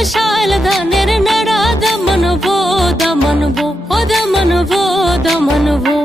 ವಿಶಾಲದ ನೆರೆ ನಡಾದ ಮನವೋದ ಮನವೋ ಹೋದ ಮನವೋದ ಮನವೋ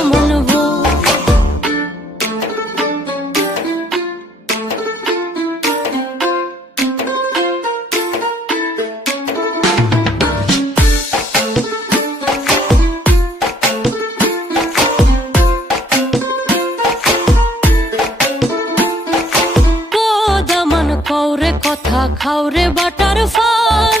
খাও রে কথা খাও রে বাটারফল